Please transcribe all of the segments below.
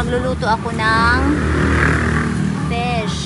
magluluto ako ng fish.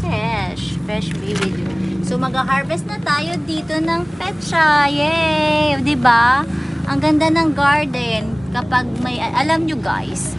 Fish. Fresh baby. So, mag-harvest na tayo dito ng petsa. Yay! Ba? Ang ganda ng garden. Kapag may, alam nyo guys,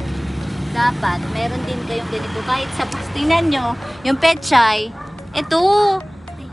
dapat meron din kayong ganito. Kahit sa tingnan nyo, yung petchay, ito.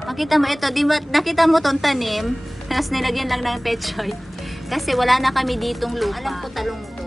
Makita mo ito, di ba, nakita mo tong tanim, tapos nilagyan lang ng petchay. Kasi wala na kami ditong lupa. Alam ko talong to.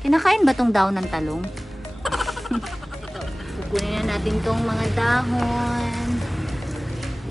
Kinakain ba tong daon ng talong? ito, kukunin na natin tong mga dahon.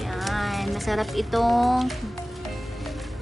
Yan, masarap itong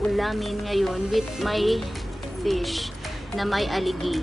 ulamin ngayon with my fish na may aligi.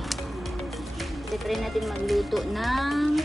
Try natin magluto ng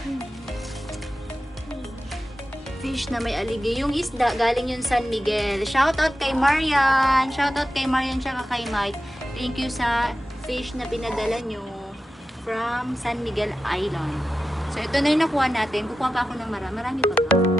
fish na may aligi. Yung isda, galing yun San Miguel. Shoutout kay Marian. Shoutout kay Marian tsaka kay Mike. Thank you sa fish na pinadala nyo from San Miguel Island. So, ito na yung nakuha natin. Kukuha pa ako ng marami. Marami pa ba?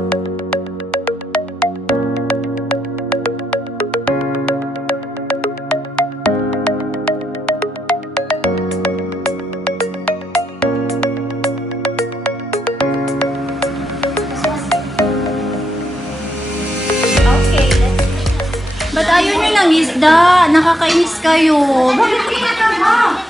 Ayaw nyo ng isda? Nakakainis kayo.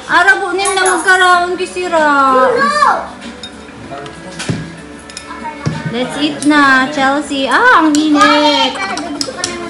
Arabo nyo na magkaraon kisira. Let's eat na, Chelsea. Ah, ang init.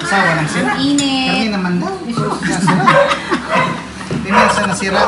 Asawa ng sira. Ang init. Kami naman na. Tinasa nasira.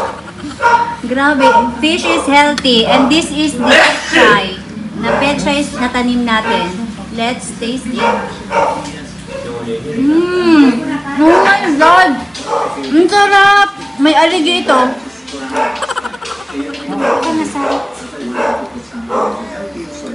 Grabe, fish is healthy and this is the petchay. Na petchay is natanim natin. Let's taste it. Mmm! Oh my God! Ang sarap! May aligi ito.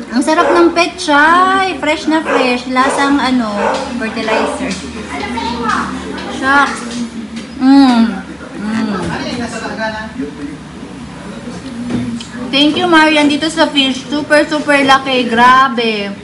Ang sarap ng petchay! Fresh na fresh. Lasang ano, fertilizer. Shucks! Mmm! Mmm! Thank you, Marian, dito sa fish. Super, super laki. Grabe.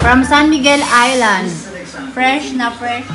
From San Miguel Island. Fresh na fresh.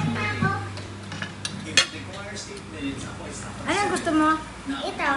Anong gusto mo? Ito.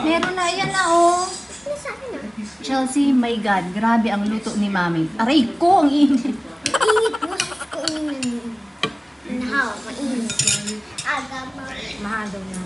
Meron na. Yan na, oh. Ano ah? Chelsea, my God. Grabe ang luto ni Mami. Aray ko, ang init. Init mo sa kainin. Nahaw, mainit. Aga pa. Mahado na.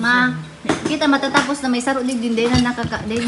Ma, kita matatapos na may saro din din din na nakaka... Din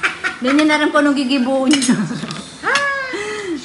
Doon niya naram kung anong gigibuon niya.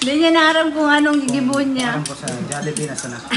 Doon niya naram kung anong gigibuon niya. Parang ko sa Jollibee na sana.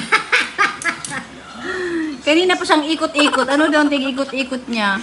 Kanina pa siyang ikot-ikot. Ano daw ang tig-ikot-ikot niya?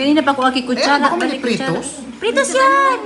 Kanina pa ko aki kutsara. Eh, baka may balik kutsara. pritos? Pritos yan!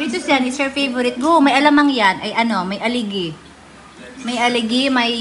Pritos yan. It's your favorite. Go, may alamang yan. Ay ano, may aligi. May aligi, may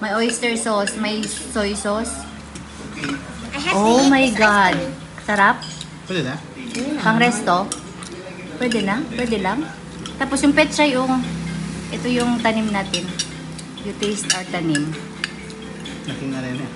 may oyster sauce, may soy sauce. I have Oh my God. Sarap. Pwede na? Pang resto. Pwede na? Pwede lang? Tapos yung petchay, yung ito yung tanim natin. You taste our tanim. Naking na rin eh.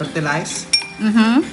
Fertilize? Mhm.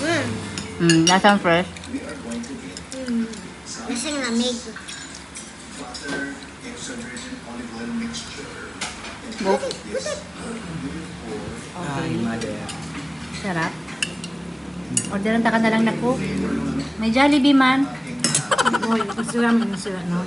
Mm. Mm, lasang fresh. Lasang lamig. Go. Ay, mother. Sarap. Orderan ta ka na lang na cook. May Jollibee man. Hoy, gusto namin na sila, no?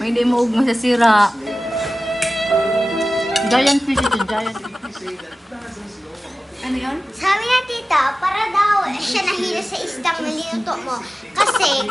May hindi mo ugmo sa sira. Giant fish ito, giant fish. Ano yun? Sabi na tita, para daw siya nahila sa isdang nililuto mo. Kasi,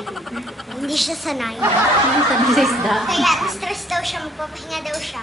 hindi siya sanay. Ano sabi sa isda? Kaya, stress daw siya, magpapahinga daw siya.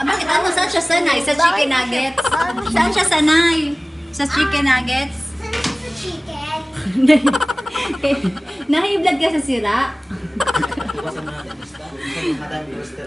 Ah, bakit ano? Saan siya sanay? Sa chicken nuggets? Saan siya sanay? Sa chicken nuggets? Chicken? Nahiblad ka sa sira?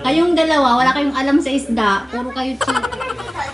Kayong dalawa, wala kayong alam sa isda. Puro kayo chicken.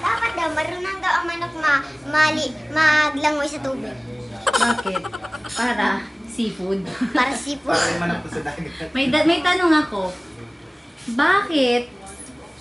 Dapat daw, marunong daw ang manok ma mali maglangoy sa tubig. Bakit? Para seafood. Para dagat. may, da- may tanong ako. Bakit?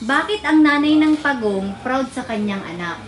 Bakit ang nanay ng pagong proud sa kanyang anak?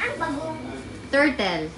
Ang bagong. Turtle.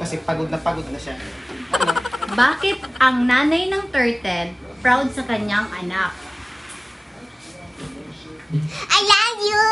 Kasi pagod na pagod na siya. Bakit ang nanay ng turtle proud sa kanyang anak? I love you!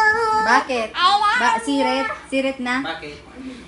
Bakit? I love Ba, sirit? Sirit na? Bakit?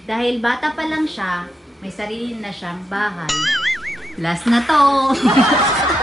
Dahil bata pa lang siya, may sarili na siyang bahay. Last na to.